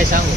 काय सांगू?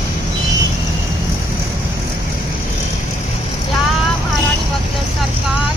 या महाराष्ट्रातलं सरकार.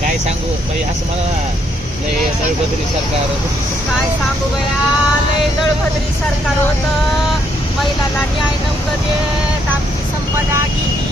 काय सांगू? बाई असं मला लय दळबद्री सरकार काय सांगू बया? लय दळभद्री सरकार होतं. महिलाला न्याय नव्हतं देत. आमची संपदा गेली.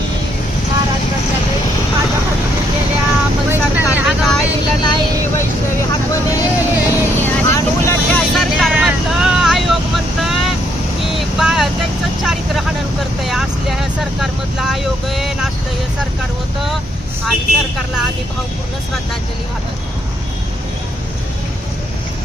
मधला आयोग आहे आणि हे सरकार होतं आणि सरकारला आम्ही भावपूर्ण श्रद्धांजली वाहतो.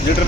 लिटर